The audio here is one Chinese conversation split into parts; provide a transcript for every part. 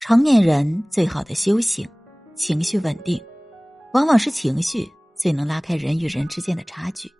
成年人最好的修行，情绪稳定，往往是情绪最能拉开人与人之间的差距。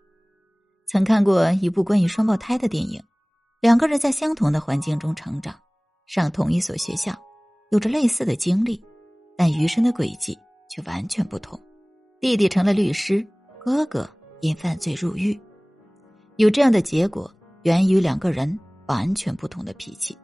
曾看过一部关于双胞胎的电影，两个人在相同的环境中成长，上同一所学校，有着类似的经历，但余生的轨迹却完全不同。弟弟成了律师，哥哥因犯罪入狱。有这样的结果，源于两个人完全不同的脾气。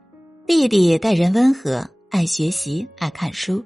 弟弟待人温和，爱学习，爱看书，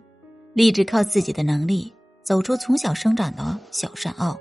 立志靠自己的能力走出从小生长的小山坳。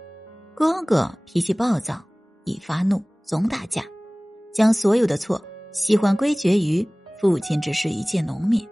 哥哥脾气暴躁，一发怒总打架，将所有的错喜欢归结于父亲只是一介农民。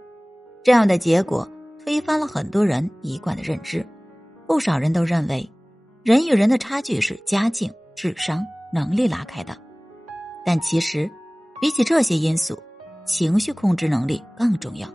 这样的结果推翻了很多人一贯的认知。不少人都认为，人与人的差距是家境、智商。能力拉开的，但其实，比起这些因素，情绪控制能力更重要。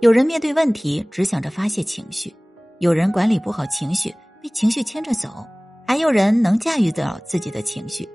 有人面对问题只想着发泄情绪，有人管理不好情绪，被情绪牵着走，还有人能驾驭得了自己的情绪，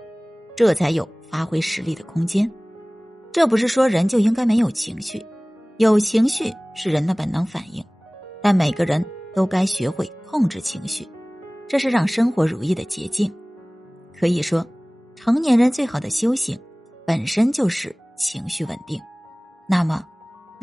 这才有发挥实力的空间。这不是说人就应该没有情绪，有情绪是人的本能反应，但每个人都该学会控制情绪，这是让生活如意的捷径。可以说。成年人最好的修行，本身就是情绪稳定。那么，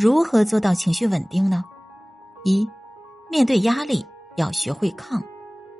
如何做到情绪稳定呢？一，面对压力要学会抗。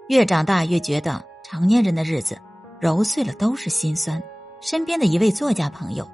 越长大越觉得成年人的日子揉碎了都是心酸。身边的一位作家朋友，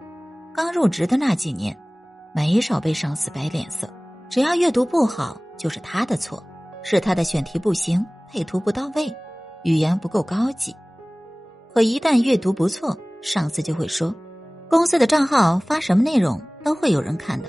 刚入职的那几年，没少被上司摆脸色。只要阅读不好，就是他的错，是他的选题不行，配图不到位，语言不够高级。可一旦阅读不错，上司就会说：“公司的账号发什么内容都会有人看的。”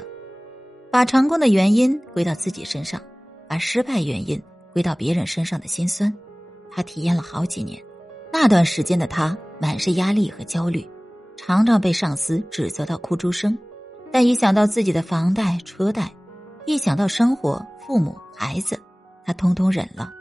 把成功的原因归到自己身上，把失败原因归到别人身上的心酸，他体验了好几年。那段时间的他满是压力和焦虑，常常被上司指责到哭出声。但一想到自己的房贷、车贷，一想到生活、父母、孩子，他通通忍了，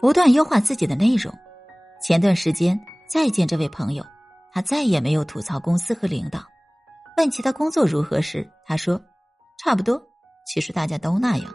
不断优化自己的内容。前段时间。再见这位朋友，他再也没有吐槽公司和领导。问其他工作如何时，他说：“差不多。”其实大家都那样。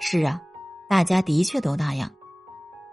是啊，大家的确都那样。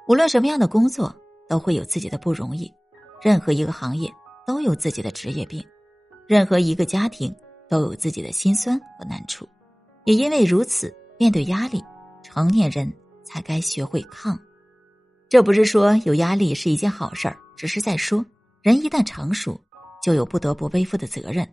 无论什么样的工作，都会有自己的不容易；任何一个行业都有自己的职业病；任何一个家庭都有自己的辛酸和难处。也因为如此，面对压力，成年人才该学会抗。这不是说有压力是一件好事儿。只是在说，人一旦成熟，就有不得不背负的责任，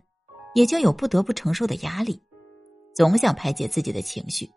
也就有不得不承受的压力。总想排解自己的情绪，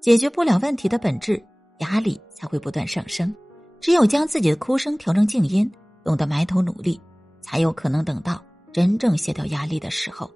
解决不了问题的本质，压力才会不断上升。只有将自己的哭声调成静音，懂得埋头努力，才有可能等到真正卸掉压力的时候。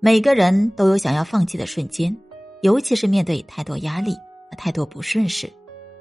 每个人都有想要放弃的瞬间，尤其是面对太多压力和太多不顺时，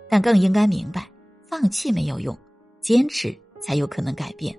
但更应该明白，放弃没有用，坚持。才有可能改变。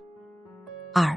二，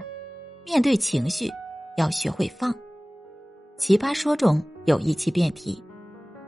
面对情绪要学会放。奇葩说中有一期辩题：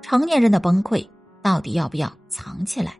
成年人的崩溃到底要不要藏起来？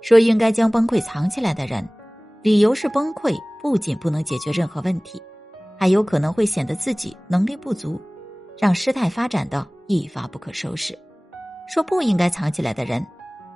说应该将崩溃藏起来的人，理由是崩溃不仅不能解决任何问题，还有可能会显得自己能力不足，让事态发展到一发不可收拾。说不应该藏起来的人，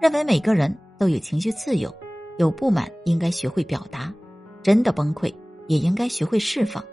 认为每个人都有情绪自由。有不满应该学会表达，真的崩溃也应该学会释放。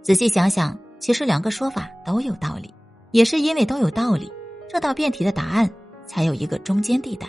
仔细想想，其实两个说法都有道理，也是因为都有道理，这道辩题的答案才有一个中间地带，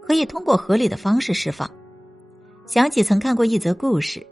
可以通过合理的方式释放。想起曾看过一则故事，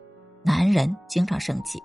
男人经常生气，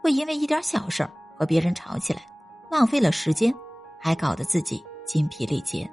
会因为一点小事和别人吵起来，浪费了时间，还搞得自己筋疲力竭。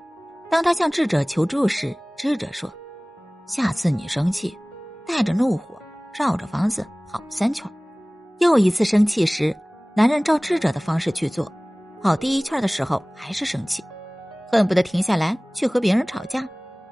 当他向智者求助时，智者说。下次你生气，带着怒火绕着房子跑三圈。又一次生气时，男人照智者的方式去做，跑第一圈的时候还是生气，恨不得停下来去和别人吵架。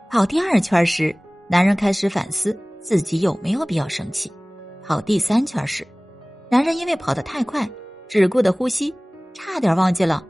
跑第二圈时，男人开始反思自己有没有必要生气。跑第三圈时，男人因为跑得太快，只顾得呼吸，差点忘记了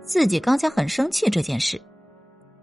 自己刚才很生气这件事。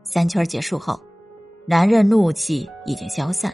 三圈结束后。男人怒气已经消散，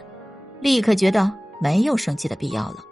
立刻觉得没有生气的必要了。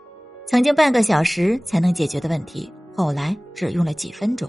曾经半个小时才能解决的问题，后来只用了几分钟。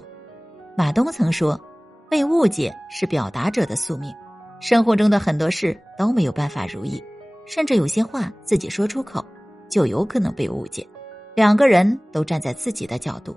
马东曾说：“被误解是表达者的宿命，生活中的很多事都没有办法如意，甚至有些话自己说出口就有可能被误解。两个人都站在自己的角度，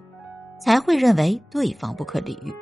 才会认为对方不可理喻。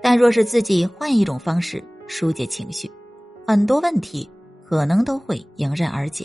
但若是自己换一种方式疏解情绪，很多问题可能都会迎刃而解。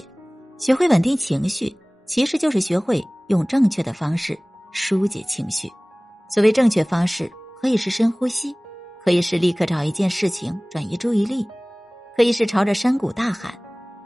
学会稳定情绪，其实就是学会用正确的方式疏解情绪。所谓正确方式，可以是深呼吸，可以是立刻找一件事情转移注意力，可以是朝着山谷大喊，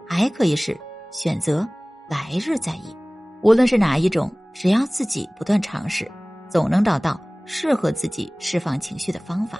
还可以是选择来日再议。无论是哪一种，只要自己不断尝试，总能找到适合自己释放情绪的方法。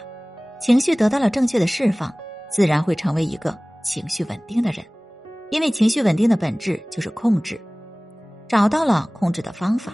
情绪得到了正确的释放，自然会成为一个情绪稳定的人。因为情绪稳定的本质就是控制，找到了控制的方法，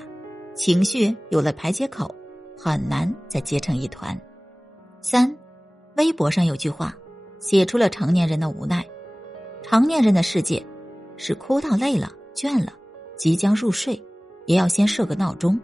情绪有了排解口，很难再结成一团。三，微博上有句话，写出了成年人的无奈。成年人的世界，是哭到累了、倦了，即将入睡，也要先设个闹钟。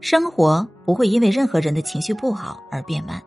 生活不会因为任何人的情绪不好而变慢，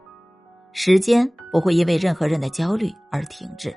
时间不会因为任何人的焦虑而停滞。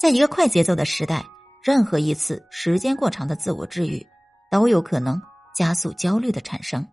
在一个快节奏的时代。任何一次时间过长的自我治愈，都有可能加速焦虑的产生。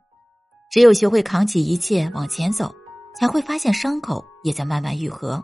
只有学会扛起一切往前走，才会发现伤口也在慢慢愈合。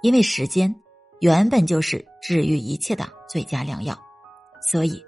因为时间原本就是治愈一切的最佳良药。所以，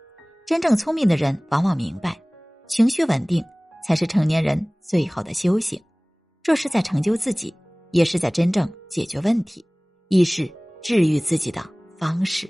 真正聪明的人往往明白，情绪稳定才是成年人最好的修行。这是在成就自己，也是在真正解决问题，亦是治愈自己的方式。